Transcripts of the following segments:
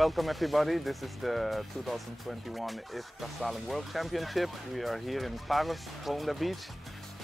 Welcome everybody, this is the 2021 IFCA Slalom World Championship. We are here in Paros, Pounda Beach.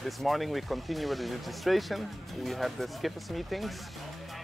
This morning we continue with the registration. We have the skippers meetings.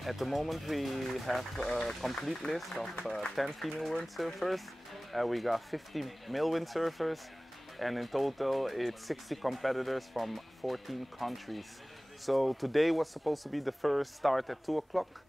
At the moment we have a complete list of uh, 10 female windsurfers. Uh, we got 50 male windsurfers and in total it's 60 competitors from 14 countries. So today was supposed to be the first start at 2 o'clock.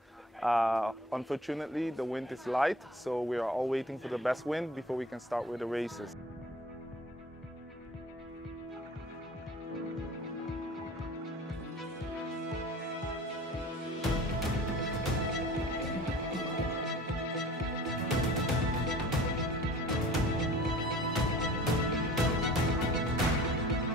Uh, unfortunately, the wind is light, so we are all waiting for the best wind before we can start with the races.